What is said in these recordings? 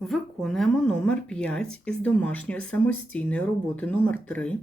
Виконуємо номер 5 із домашньої самостійної роботи номер 3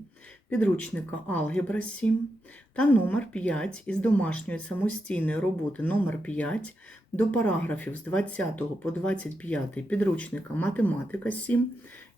підручника Алгебра 7 та номер 5 із домашньої самостійної роботи номер 5 до параграфів з 20 по 25 підручника Математика 7,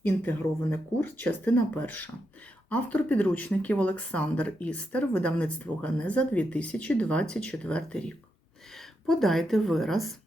інтегрований курс, частина 1. Автор підручників Олександр Істер, видавництво Генеза 2024 рік. Подайте вираз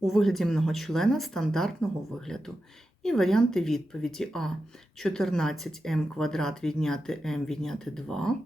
у вигляді многочлена стандартного вигляду. І варіанти відповіді А. 14m квадрат відняти m відняти 2,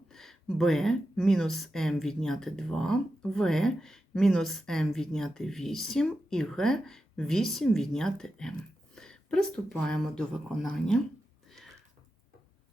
Б. Мінус m відняти 2, В. Мінус m відняти 8 і Г. 8 відняти m. Приступаємо до виконання.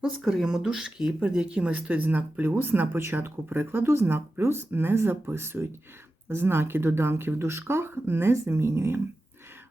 Розкриємо дужки, перед якими стоїть знак плюс. На початку прикладу знак плюс не записують. Знаки доданки в дужках не змінюємо.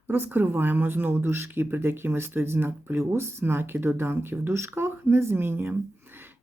Розкриваємо знову дужки, перед якими стоїть знак плюс, знаки доданки в дужках не змінюємо.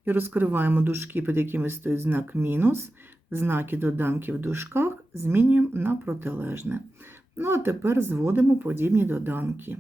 І розкриваємо дужки, перед якими стоїть знак мінус, знаки доданки в дужках змінюємо на протилежне. Ну, а тепер зводимо подібні доданки.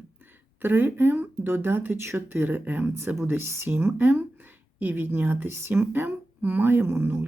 3m додати 4m це буде 7m, і відняти 7m маємо 0.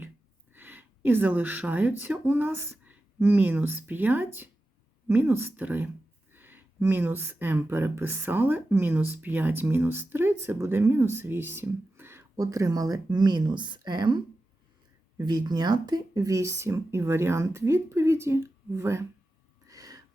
І залишаються у нас мінус 5, мінус 3. Мінус m переписали, мінус 5, мінус 3 це буде мінус 8. Отримали мінус m, відняти 8. І варіант відповіді В.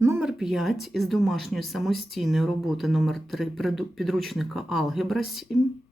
Номер 5 із домашньої самостійної роботи номер 3 підручника Алгебра 7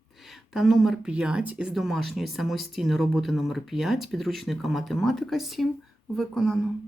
та номер 5 із домашньої самостійної роботи номер 5 підручника Математика 7 виконано.